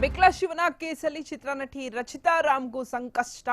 ಬಿಕ್ಲಾ ಶಿವನ ಕೇಸಲ್ಲಿ ಚಿತ್ರನಟಿ ರಚಿತಾ ರಾಮ್ಗೂ ಸಂಕಷ್ಟ.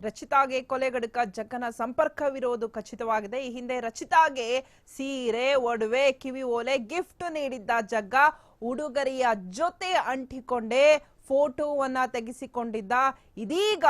ರಚಿತಾಗೆ ಕೊಲೆಗಡಕ ಜಗ್ಗನ ಸಂಪರ್ಕವಿರೋದು ಖಚಿತವಾಗಿದೆ. ಈ ಹಿಂದೆ ರಚಿತಾಗೆ ಸೀರೆ, ಒಡವೆ, ಕಿವಿ ಓಲೆ, ಗಿಫ್ಟ್ ನೀಡಿದ್ದ ಜಗ್ಗ ಉಡುಗೊರೆಯ ಜೊತೆ ಅಂಟಿಕೊಂಡೇ ಫೋಟೋವನ್ನ ತೆಗೆಸಿಕೊಂಡಿದ್ದ. ಇದೀಗ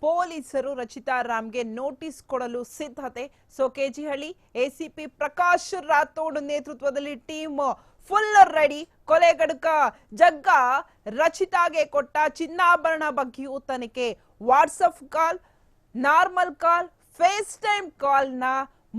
ಪೊಲೀಸರು ರಚಿತಾ ರಾಮ್ಗೆ ನೋಟಿಸ್ ಕೊಡಲು ಸಿದ್ಧತೆ. ಸೊ, ಕೆಜಿಹಳ್ಳಿ, ಎಸಿಪಿ ಪ್ರಕಾಶ್ ರಾಥೋಡ್ ನೇತೃತ್ವದಲ್ಲಿ ಟೀಮ್ ಫುಲ್ ರೆಡಿ. ಕೊಲೆಗಡುಕ ಜಗ್ಗ ರಚಿತಾಗೆ ಕೊಟ್ಟ ಚಿನ್ನಾಭರಣ ಬಗ್ಗೆಯೂ ತನಿಖೆ. WhatsApp call, normal call FaceTime ಕಾಲ್ನ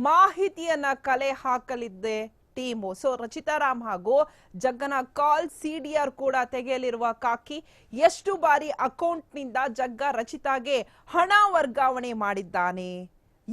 ಮಾಹಿತಿಯನ್ನ ಕಲೆ ಹಾಕಲಿದ್ದೆ ಟೀಮು. ಸೊ ರಚಿತಾರಾಮ್ ಹಾಗೂ ಜಗ್ಗನ ಕಾಲ್ ಸಿ ಡಿ ಆರ್ ಕೂಡ ತೆಗೆಯಲಿರುವ ಕಾಕಿ ಎಷ್ಟು ಬಾರಿ ಅಕೌಂಟ್ನಿಂದ ಜಗ್ಗ ರಚಿತಾಗೆ ಹಣ ವರ್ಗಾವಣೆ ಮಾಡಿದ್ದಾನೆ?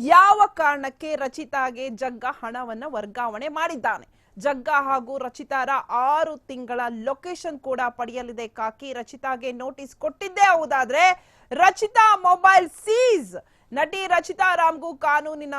ಯಾವ ಕಾರಣಕ್ಕೆ ರಚಿತಾಗೆ ಜಗ್ಗ ಹಣವನ್ನ ವರ್ಗಾವಣೆ ಮಾಡಿದ್ದಾನೆ? ಜಗ್ಗ ಹಾಗೂ ರಚಿತಾರ ಆರು ತಿಂಗಳ ಲೊಕೇಶನ್ ಕೂಡ ಪಡೆಯಲಿದೆ. ಕಾಕಿ ರಚಿತಾಗೆ ನೋಟಿಸ್ ಕೊಟ್ಟಿದ್ದೇ ಹೌದಾದ್ರೆ ರಚಿತಾ ಮೊಬೈಲ್ ಸೀಸ್! ನಟಿ ರಚಿತಾ ರಾಮ್ಗೂ ಕಾನೂನಿನ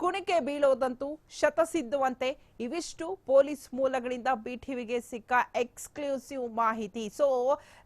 ಕುಣಿಕೆ ಬೀಳೋದಂತೂ ಶತಸಿದ್ಧವಂತೆ ಇವಿಷ್ಟು ಪೊಲೀಸ್ ಮೂಲಗಳಿಂದ ಬಿಟಿವಿಗೆ ಸಿಕ್ಕ ಎಕ್ಸ್ಕ್ಲೂಸಿವ್ ಮಾಹಿತಿ. ಸೊ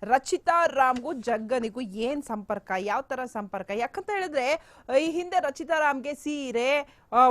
ರಚಿತಾ, ರಾಮ್ಗೂ, ಜಗ್ಗನಿಗೂ ಏನ್ ಸಂಪರ್ಕ? ಯಾವ ತರ ಸಂಪರ್ಕ? ಯಾಕಂತ ಹೇಳಿದ್ರೆ, ಈ ಹಿಂದೆ ರಚಿತಾ ರಾಮ್ಗೆ ಸೀರೆ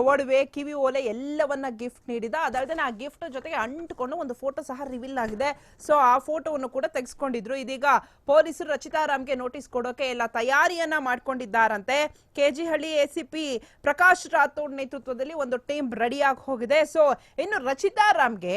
ಒಡವೆ, ಕಿವಿ ಓಲೆ ಎಲ್ಲವನ್ನ ಗಿಫ್ಟ್ ನೀಡಿದ. ಅದಲ್ಲದೆ ಆ ಗಿಫ್ಟ್ ಜೊತೆಗೆ ಅಂಟ್ಕೊಂಡು ಒಂದು ಫೋಟೋ ಸಹ ರಿವೀಲ್ ಆಗಿದೆ. ಸೊ ಆ ಫೋಟೋವನ್ನು ಕೂಡ ತೆಗೆಸ್ಕೊಂಡಿದ್ರು. ಇದೀಗ ಪೊಲೀಸರು ರಚಿತಾ ರಾಮ್ಗೆ ನೋಟಿಸ್ ಕೊಡೋಕೆ ಎಲ್ಲ ತಯಾರಿಯನ್ನ ಮಾಡ್ಕೊಂಡಿದ್ದಾರಂತೆ. ಕೆಜಿಹಳ್ಳಿ ಎಸಿಪಿ ಪ್ರಕಾಶ್ ರಾಥೋಡ್ ನೇತೃತ್ವದಲ್ಲಿ ಒಂದು ಟೀಮ್ ರೆಡಿಯಾಗಿ ಹೋಗಿದೆ. ಸೊ ಇನ್ನು ರಚಿತಾ ರಾಮ್ಗೆ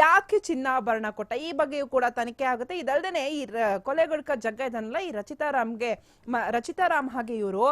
ಯಾಕೆ ಚಿನ್ನಾಭರಣ ಕೊಟ್ಟ? ಈ ಬಗ್ಗೆಯೂ ಕೂಡ ತನಿಖೆ ಆಗುತ್ತೆ. ಇದಲ್ದೇನೆ ಈ ಕೊಲೆಗಡುಕ ಜಗ್ಗ ಇದನ್ನಲ್ಲ ಈ ರಚಿತಾ ರಾಮ್ಗೆ ರಚಿತಾ ರಾಮ್ ಹಾಗೆ ಇವರು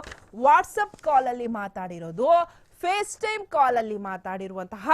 ವಾಟ್ಸಪ್ ಕಾಲ್ ಅಲ್ಲಿ ಮಾತಾಡಿರೋದು ಫೇಸ್ ಟೈಮ್ ಕಾಲ್ ಅಲ್ಲಿ ಮಾತಾಡಿರುವಂತಹ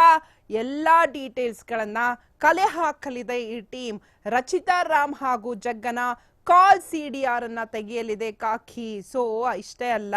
ಎಲ್ಲಾ ಡೀಟೇಲ್ಸ್ ಗಳನ್ನ ಕಲೆ ಹಾಕಲಿದೆ ಈ ಟೀಮ್. ರಚಿತಾ ರಾಮ್ ಹಾಗೂ ಜಗ್ಗನ ಕಾಲ್ ಸಿ ಡಿ ಆರ್ ಅನ್ನ ತೆಗೆಯಲಿದೆ ಕಾಕಿ. ಸೊ, ಇಷ್ಟೇ ಅಲ್ಲ,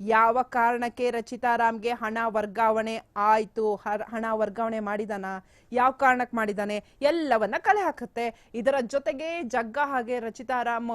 ಯಾವ ಕಾರಣಕ್ಕೆ ರಚಿತಾರಾಮ್ಗೆ ಹಣ ವರ್ಗಾವಣೆ ಆಯಿತು? ಹಣ ವರ್ಗಾವಣೆ ಮಾಡಿದಾನ? ಯಾವ ಕಾರಣಕ್ಕೆ ಮಾಡಿದಾನೆ? ಎಲ್ಲವನ್ನ ಕಲೆ ಹಾಕುತ್ತೆ. ಇದರ ಜೊತೆಗೆ ಜಗ್ಗ ಹಾಗೆ ರಚಿತಾ ರಾಮ್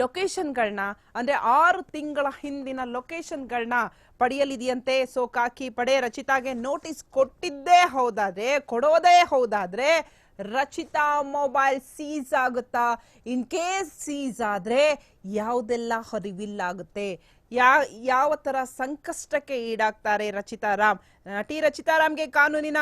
ಲೊಕೇಶನ್ಗಳನ್ನ ಅಂದ್ರೆ ಆರು ತಿಂಗಳ ಹಿಂದಿನ ಲೊಕೇಶನ್ಗಳನ್ನ ಪಡೆಯಲಿದೆಯಂತೆ ಸೊ ಕಾಕಿ ಪಡೆ ರಚಿತಾಗೆ ನೋಟಿಸ್ ಕೊಟ್ಟಿದ್ದೇ ಹೌದಾದ್ರೆ, ಕೊಡೋದೇ ಹೌದಾದ್ರೆ ರಚಿತಾ ಮೊಬೈಲ್ ಸೀಸ್ ಆಗುತ್ತಾ? ಇನ್ ಕೇಸ್ ಸೀಸ್ ಆದ್ರೆ ಯಾವುದೆಲ್ಲ ಹರಿವಿಲ್ ಆಗುತ್ತೆ? ಯಾ, ಯಾವ ತರ ಸಂಕಷ್ಟಕ್ಕೆ ಈಡಾಗ್ತಾರೆ ರಚಿತಾ ರಾಮ್? ನಟಿ ರಚಿತಾ ರಾಮ್ಗೆ ಕಾನೂನಿನ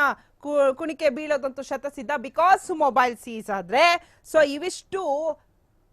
ಕುಣಿಕೆ ಬೀಳೋದಂತೂ ಶತಸಿದ್ಧ ಬಿಕಾಸ್ ಮೊಬೈಲ್ ಸೀಸ್ ಆದ್ರೆ. ಸೊ ಇವಿಷ್ಟು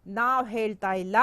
ನಾವ್ ಹೇಳ್ತಾ ಇಲ್ಲ.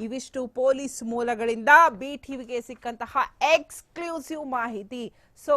ಇವಿಷ್ಟು ಪೊಲೀಸ್ ಮೂಲಗಳಿಂದ ಬಿ ಟಿವಿಗೆ ಸಿಕ್ಕಂತಹ ಎಕ್ಸ್ಕ್ಲೂಸಿವ್ ಮಾಹಿತಿ. ಸೊ